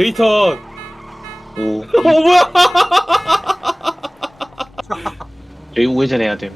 게이턴. 오 어 뭐야? 저희 우회전 해야 됨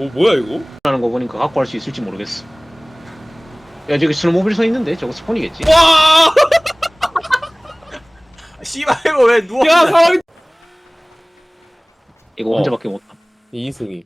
어 뭐야 이거? 라는 거 보니까 갖고 할수 있을지 모르겠어 야 저기 스노모빌 서 있는데 저거 스폰이겠지? 와! 씨발 이거 왜 누워? 야 사람이. 이거 어. 혼자밖에 못함 이승이.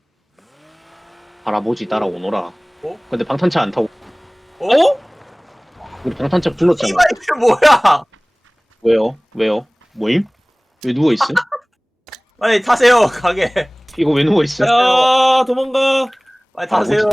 할아버지 따라오너라 어? 근데 방탄차 안 타고 어? 우리 방탄차 불렀잖아 씨발 이게 뭐야? 왜요? 왜요? 뭐임? 왜 누워 있어? 빨리 타세요 가게. 이거 왜 누워 있어? 야 도망가. 빨리 타세요.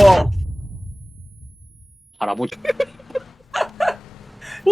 할아버지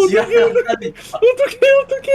지하에 한다니. 어떡해 어떡해.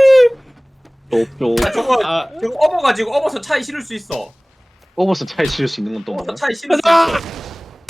쪽쪽 야, 저거 아 저거 업어가지고 업어서 차에 실을 수 있어. 뽑아서 차에 실을 수 있는 건또 뭐야? 업어서 차에 실을 수. 있어.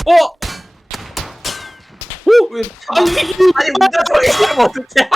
어. 왜 차... 아니 아니 운전 저기 실으면 어떡해?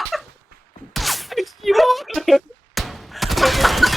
씨발.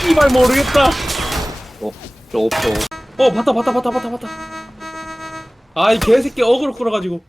씨발 모르겠다. 쪽쪽 어 봤다 봤다 봤다 봤다 봤다. 아이 개새끼 어그로 끌어가지고.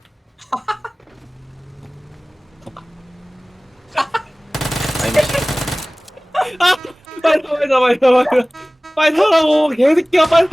아 빨리 타, 빨리 타, 빨리 타, 빨리 타. 빨리 타라고 개새끼야 빨리.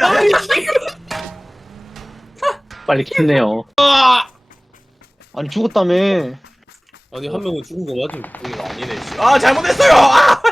아니 씨발. 빨리 캤네요 아. 아니 죽었다며 아니 한 명은 죽은 거 맞음. 여기가 아니네. 씨. 아 잘못했어요. 아!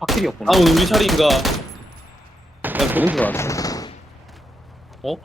확실이었구나 다음은 우리 차례인가? 난 죽은 줄 알았어 어?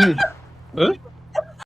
응. 에?